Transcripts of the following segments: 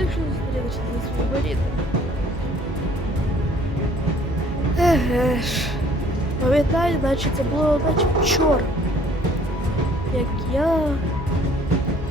якщо зустрінешся зі своїми рідними. Еге ж. Пам'ятаю, наче це було наче вчора. Як я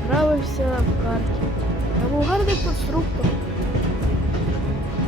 гравився в карті. Я був гарний конструктор.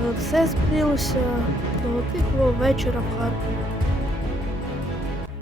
Але все спинилося до тихого вечора в Харкові.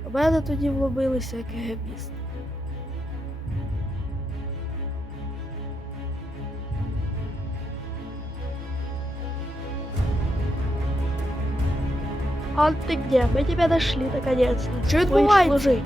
У мене тоді вломилися кегебісти. А ты где? Мы тебя нашли наконец-то. Що Твої відбувається? служить.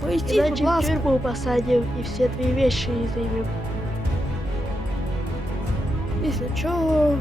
Поясніть, Иначе в тюрьму посадим и все твои вещи. Після чого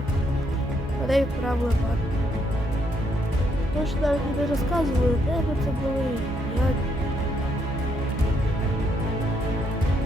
мене відправили в армію. Точно навіть не розказували, де ми це були.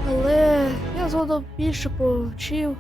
Але я згодом більше повчив,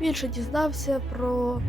більше дізнався про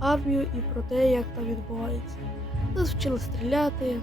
армію і про те, як там відбувається. Нас вчили стріляти.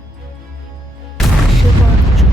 Ще багато.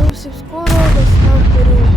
Зовсім скоро настав період.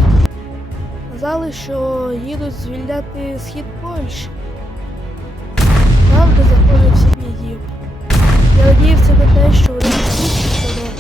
Казали, що їдуть звільняти схід Польщі. Знаходився мій дім. Я надіявся на те, що вони відпустять.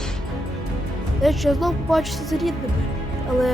Те, що я знов побачуся з рідними. Але,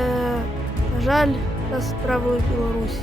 на жаль, нас відправили в Білорусь.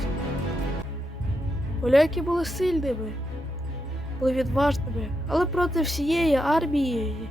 Поляки були сильними, були відважними, але проти всієї армії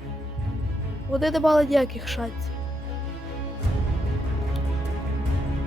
вони не мали ніяких шансів.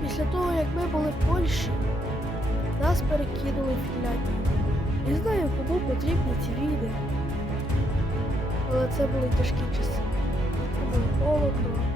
Після того, як ми були в Польщі, нас перекинули в Фінляндію. Не знаю, кому потрібні ці війни. Але це були тяжкі часи. Це Було холодно.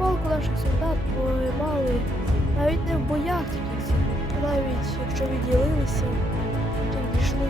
Чимало наших солдат поймали навіть не в боях таких навіть якщо відділилися, то дійшли.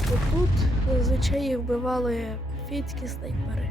Отут зазвичай їх вбивали фінські снайпери.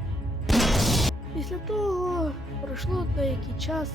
Після того пройшло деякий час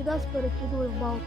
і нас перекинули в Балтику.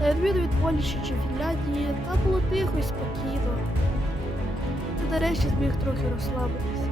На відміну від Польщі чи Фінляндії, там було тихо і спокійно. Ти нарешті зміг трохи розслабитися.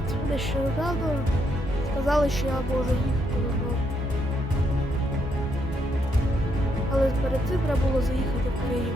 І от нещодавно сказали, що я можу їхати додому. Але перед цим треба було заїхати в Київ.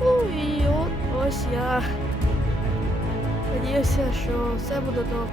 Ну і от ось я. Надіюся, що все буде добре.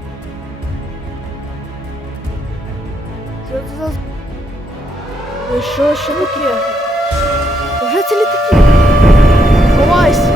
Що це за... Ви що, що таке? Вже ці літаки? Ховайся!